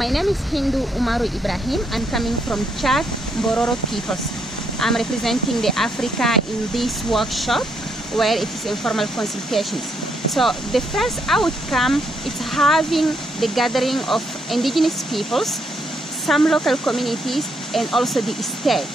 My name is Hindou Oumarou Ibrahim. I'm coming from Chad, Bororo Peoples. I'm representing the Africa in this workshop where it is informal consultations. So the first outcome is having the gathering of indigenous peoples, some local communities, and also the state.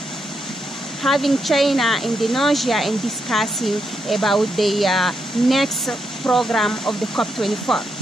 Having China, Indonesia, and discussing about the uh, next program of the COP24.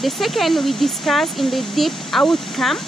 The second, we discuss in the deep outcome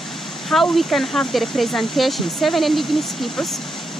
how we can have the representation, seven indigenous peoples,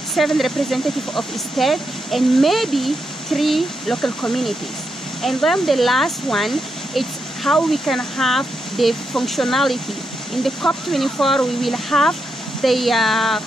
seven representatives of state, and maybe three local communities. And then the last one, it's how we can have the functionality. In the COP24, we will have the, uh,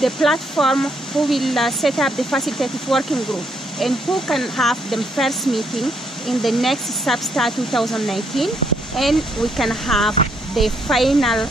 the platform who will uh, set up the facilitative working group and who can have the first meeting in the next SBSTA 2019 and we can have the final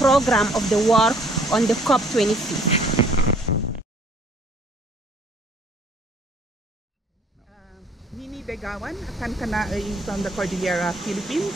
program of the work on the COP25. Uh, Minnie Degawan, Kankanaay from the Cordillera, Philippines.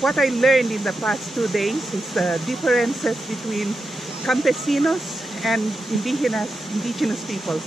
What I learned in the past two days is the differences between campesinos and indigenous, indigenous peoples.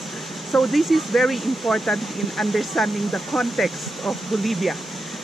So this is very important in understanding the context of Bolivia.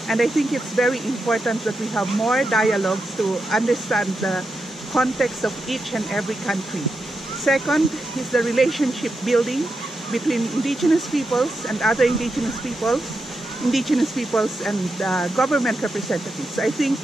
And I think it's very important that we have more dialogues to understand the context of each and every country. Second is the relationship building between indigenous peoples and other indigenous peoples, indigenous peoples and uh, government representatives. I think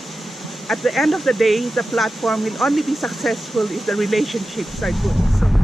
at the end of the day, the platform will only be successful if the relationships are good. So